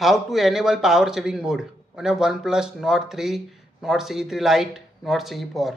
how to enable power saving mode on a OnePlus Nord 3, Nord CE3 Lite, Nord CE4.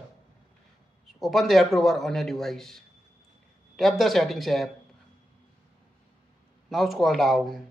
Open the app drawer on your device. Tap the settings app. Now scroll down.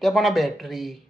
Tap on a battery.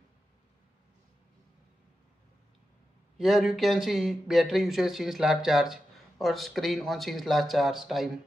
Here you can see battery usage since last charge or screen on since last charge time.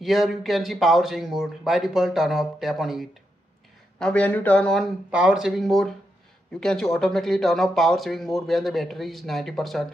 Here you can see power saving mode. By default turn off, tap on it. Now when you turn on power saving mode, you can see automatically turn off power saving mode when the battery is 90%.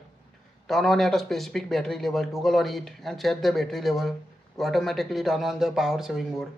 Turn on at a specific battery level, toggle on it and set the battery level to automatically turn on the power saving mode.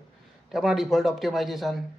Tap on default optimization.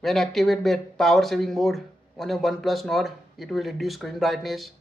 When activate power saving mode on a OnePlus Nord, it will reduce screen brightness,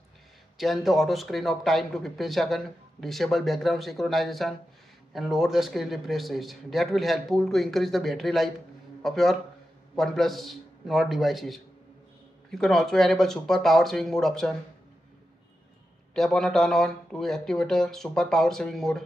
change the auto screen off time to 15 seconds, disable background synchronization and lower the screen refresh rate. That will help helpful to increase the battery life of your OnePlus Nord devices. You can also enable super power saving mode option. Tap on a turn on to activate a super power saving mode.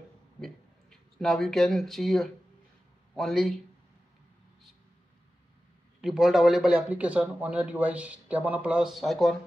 Now you can see only default available application on your device. Tap on a plus icon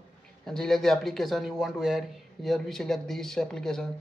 and select the application you want to add. Here we select this application.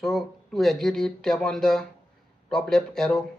So to exit it, tap on the top left arrow,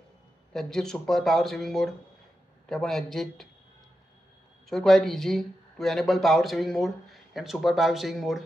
exit super power saving mode tap on exit so quite easy to enable power saving mode and super power saving mode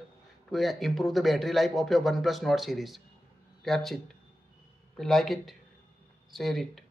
to improve the battery life of your OnePlus Nord series that's it if you like it share it